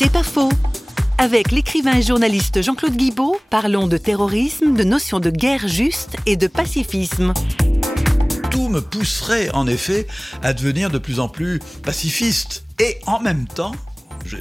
C'est pas faux. Avec l'écrivain et journaliste Jean-Claude Guibaud, parlons de terrorisme, de notions de guerre juste et de pacifisme. Tout me pousserait en effet à devenir de plus en plus pacifiste. Et en même temps,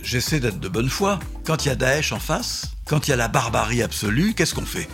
j'essaie d'être de bonne foi. Quand il y a Daesh en face, quand il y a la barbarie absolue, qu'est-ce qu'on fait?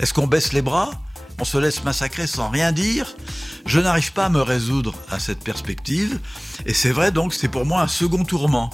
Est-ce qu'on baisse les bras? On se laisse massacrer sans rien dire? Je n'arrive pas à me résoudre à cette perspective. Et c'est vrai donc, c'est pour moi un second tourment.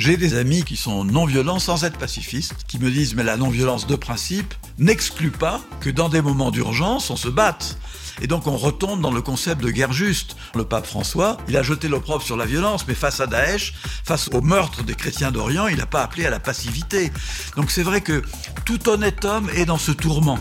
J'ai des amis qui sont non-violents sans être pacifistes, qui me disent mais la non-violence de principe n'exclut pas que dans des moments d'urgence, on se batte. Et donc on retombe dans le concept de guerre juste. Le pape François, il a jeté l'opprobre sur la violence, mais face à Daesh, face au meurtre des chrétiens d'Orient, il n'a pas appelé à la passivité. Donc c'est vrai que tout honnête homme est dans ce tourment.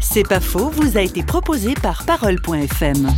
C'est pas faux, vous a été proposé par parole.fm.